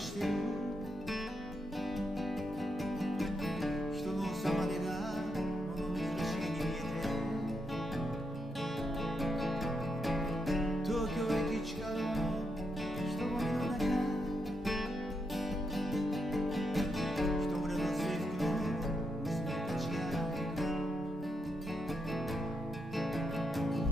through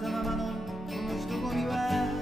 ったままのこの人混みは